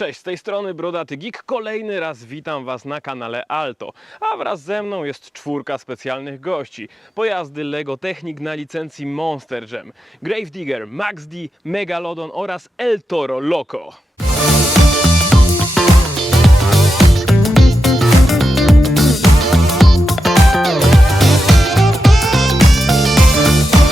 Cześć, z tej strony Brodaty Geek. Kolejny raz witam Was na kanale Alto. A wraz ze mną jest czwórka specjalnych gości. Pojazdy Lego Technik na licencji Monster Jam. Gravedigger, Max D, Megalodon oraz El Toro Loco.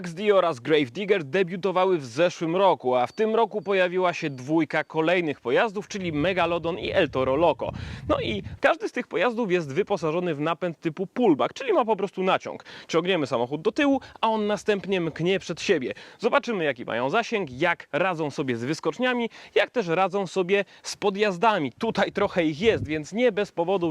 Max D oraz Gravedigger debiutowały w zeszłym roku, a w tym roku pojawiła się dwójka kolejnych pojazdów, czyli Megalodon i El Toro Loco. No i każdy z tych pojazdów jest wyposażony w napęd typu pullback, czyli ma po prostu naciąg. Ciągniemy samochód do tyłu, a on następnie mknie przed siebie. Zobaczymy jaki mają zasięg, jak radzą sobie z wyskoczniami, jak też radzą sobie z podjazdami. Tutaj trochę ich jest, więc nie bez powodu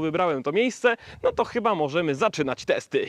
wybrałem to miejsce. No to chyba możemy zaczynać testy.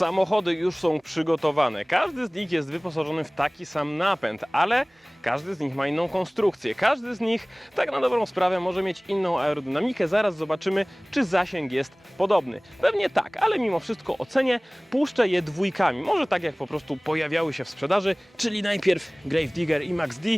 Samochody już są przygotowane. Każdy z nich jest wyposażony w taki sam napęd, ale każdy z nich ma inną konstrukcję. Każdy z nich, tak na dobrą sprawę, może mieć inną aerodynamikę. Zaraz zobaczymy, czy zasięg jest podobny. Pewnie tak, ale mimo wszystko ocenię, puszczę je dwójkami. Może tak jak po prostu pojawiały się w sprzedaży, czyli najpierw Gravedigger i Max D.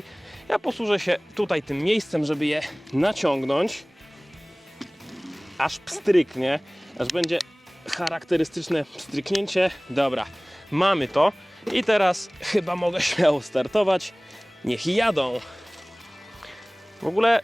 Ja posłużę się tutaj tym miejscem, żeby je naciągnąć aż pstryknie, aż będzie charakterystyczne stryknięcie. Dobra, mamy to. I teraz chyba mogę śmiało startować. Niech jadą. W ogóle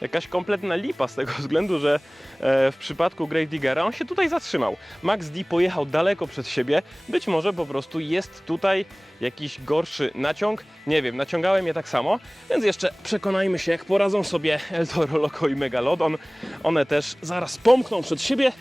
jakaś kompletna lipa z tego względu, że e, w przypadku Gravediggera on się tutaj zatrzymał. Max D pojechał daleko przed siebie. Być może po prostu jest tutaj jakiś gorszy naciąg. Nie wiem, naciągałem je tak samo, więc jeszcze przekonajmy się, jak poradzą sobie El Toro Loco i Megalodon. One też zaraz pomkną przed siebie,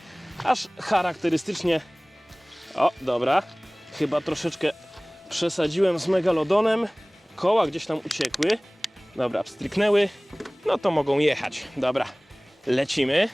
aż charakterystycznie... O, dobra. Chyba troszeczkę przesadziłem z Megalodonem. Koła gdzieś tam uciekły. Dobra, stryknęły. No to mogą jechać. Dobra, lecimy.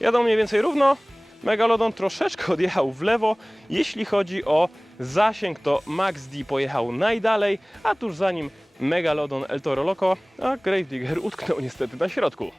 Jadą mniej więcej równo. Megalodon troszeczkę odjechał w lewo. Jeśli chodzi o zasięg, to Max D pojechał najdalej, a tuż za nim Megalodon El Toro Loco, a Gravedigger utknął niestety na środku.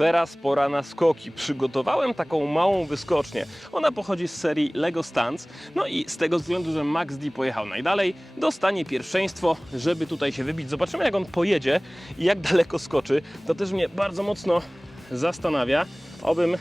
Teraz pora na skoki. Przygotowałem taką małą wyskocznię. Ona pochodzi z serii Lego Stunts. No i z tego względu, że Max D pojechał najdalej, dostanie pierwszeństwo, żeby tutaj się wybić. Zobaczymy jak on pojedzie i jak daleko skoczy. To też mnie bardzo mocno zastanawia. Obym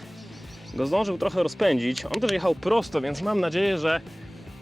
go zdążył trochę rozpędzić. On też jechał prosto, więc mam nadzieję, że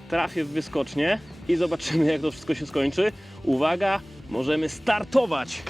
trafię w wyskocznie i zobaczymy jak to wszystko się skończy. Uwaga, możemy startować.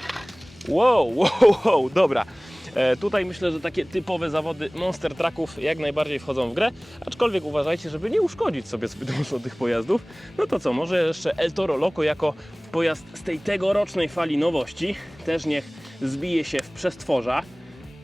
Wow, wow, wow, dobra. E, tutaj myślę, że takie typowe zawody monster trucków jak najbardziej wchodzą w grę, aczkolwiek uważajcie, żeby nie uszkodzić sobie zbyt mocno tych pojazdów. No to co, może jeszcze El Toro Loco jako pojazd z tej tegorocznej fali nowości też niech zbije się w przestworza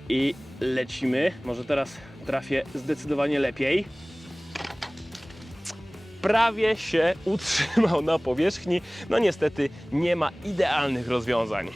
i lecimy. Może teraz trafię zdecydowanie lepiej prawie się utrzymał na powierzchni. No niestety nie ma idealnych rozwiązań.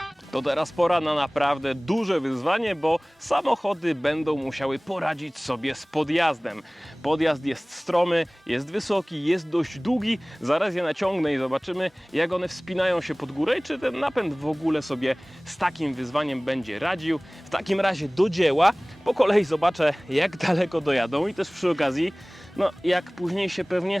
Teraz pora na naprawdę duże wyzwanie, bo samochody będą musiały poradzić sobie z podjazdem. Podjazd jest stromy, jest wysoki, jest dość długi. Zaraz je naciągnę i zobaczymy, jak one wspinają się pod górę i czy ten napęd w ogóle sobie z takim wyzwaniem będzie radził. W takim razie do dzieła. Po kolei zobaczę, jak daleko dojadą i też przy okazji, no jak później się pewnie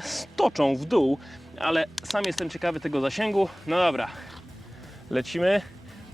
stoczą w dół, ale sam jestem ciekawy tego zasięgu. No dobra, lecimy.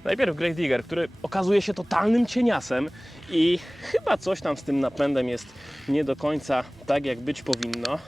Najpierw Gravedigger, który okazuje się totalnym cieniasem i chyba coś tam z tym napędem jest nie do końca tak, jak być powinno.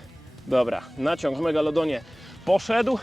Dobra, naciąg w Megalodonie poszedł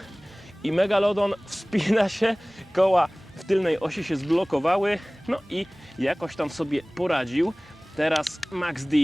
i Megalodon wspina się, koła w tylnej osi się zblokowały, no i jakoś tam sobie poradził. Teraz Max D,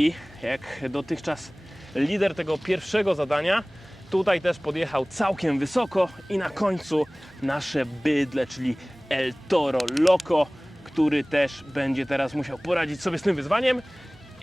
jak dotychczas lider tego pierwszego zadania, Tutaj też podjechał całkiem wysoko i na końcu nasze bydle, czyli El Toro Loco, który też będzie teraz musiał poradzić sobie z tym wyzwaniem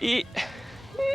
i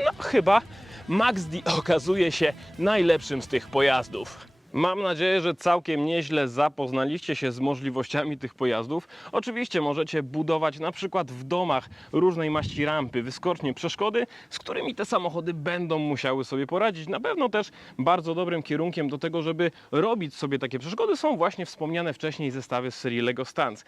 no chyba Max D okazuje się najlepszym z tych pojazdów. Mam nadzieję, że całkiem nieźle zapoznaliście się z możliwościami tych pojazdów. Oczywiście możecie budować na przykład w domach różnej maści rampy, wyskocznie, przeszkody, z którymi te samochody będą musiały sobie poradzić. Na pewno też bardzo dobrym kierunkiem do tego, żeby robić sobie takie przeszkody są właśnie wspomniane wcześniej zestawy z serii Lego Stance.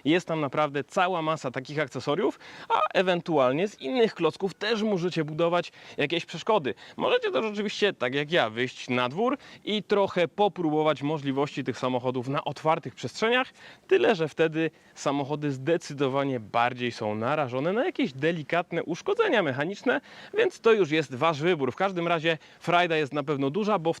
Jest tam naprawdę cała masa takich akcesoriów, a ewentualnie z innych klocków też możecie budować jakieś przeszkody. Możecie też oczywiście, tak jak ja, wyjść na dwór i trochę popróbować możliwości tych samochodów na otwartych przestrzeniach, tyle że wtedy samochody zdecydowanie bardziej są narażone na jakieś delikatne uszkodzenia mechaniczne, więc to już jest wasz wybór. W każdym razie frajda jest na pewno duża, bo w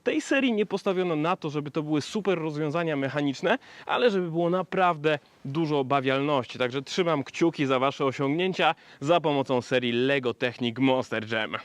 tej serii nie postawiono na to, żeby to były super rozwiązania mechaniczne, ale żeby było naprawdę dużo bawialności. Także trzymam kciuki za wasze osiągnięcia za pomocą serii Lego Technic Monster Jam.